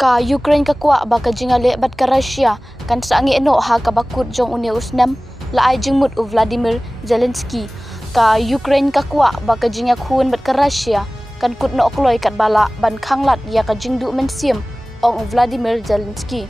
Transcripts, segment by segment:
ka Ukraine ka kwa ba ka jinga le bat ka Russia. Kan sa angi eno ha ka bakut jong unia usnam la ai jingmut u Vladimir Zelensky. Ka Ukraine ka kwa ba ka jinga khun bat ka Russia. Kan kut no kloi kat bala ban khanglat ya ka jingdu men siam ong Vladimir Zelensky.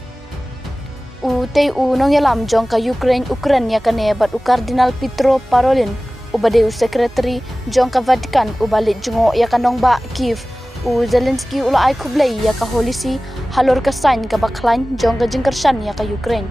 U te u nong yalam jong ka Ukraine Ukraine ya ka ne bat u Cardinal Petro Parolin. U bade u secretary jong ka Vatican u balik jungo ya ka nong ba Kiev u Zelensky ula ai kublai ya ka holisi halor ka sign ka baklan jong ka jingkarshan ya ka Ukraine.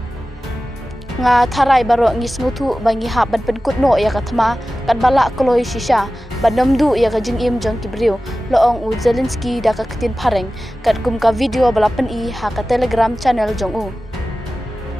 Nga tharai baro ngis ngutu bangi ha ban pen kutno ya ka thama kan bala kloi shisha. Banom du ya ka jing im jong kibriu loong u Zelensky da ka ktin phareng. Kat gum ka video bala i ha ka telegram channel jong u.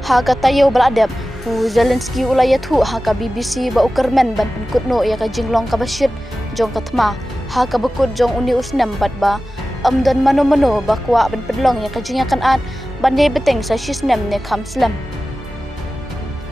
Ha ka tayo bala adep u Zelensky ula ya thu ha ka BBC ba ukermen ban pen kutno ya ka jinglong ka basyit jong ka thama ha ka bukut jong uni usnam bat ba. Am dan mano mano bakwa ban pedlong ya kajinya kan at bande beteng sa shisnam ne kham slam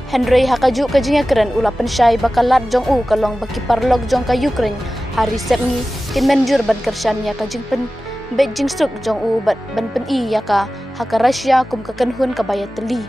Henry hakaju kajinya keren ula pensyai bakalat jong u kalong baki parlog jong ka Ukraine. Hari sepni kin menjur ban kershan ya kajing pen Beijing suk jong u bat ban pen i ya ka haka Russia kum ka kanhun ka bayat teli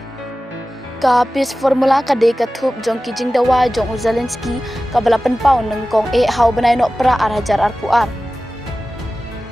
ka pis formula ka de ka thup jong ki jing dawa jong Zelensky ka balapan pau nang kong e hau banai no pra ar hajar ar puar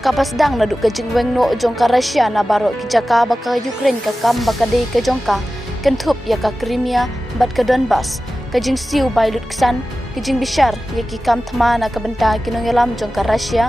kapas dang na du ka jing weng no jong ka Russia na baro ki jaka ba ka Ukraine ka kam ba ka de ka jong ka. Kan thup ya ka Crimea bat ka Donbas ka jing siu bai lut ksan ki jing bishar ya ki kam thma na ka banta ki no yalam jong ka Russia.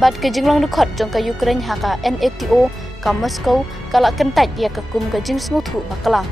Bat ka jing long khot jong ka Ukraine ha ka NATO ka Moscow kala kan tat ya ka kum ka jing smooth bakala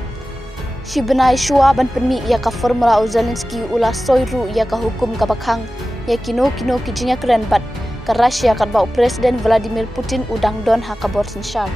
si benai shua ban penmi ya ka formula o Zelensky ula soiru ya ka hukum ka bakhang ya kino kino kijinya keren bat. Ka Russia kat ba Presiden Vladimir Putin udang don ha ka borsin sharp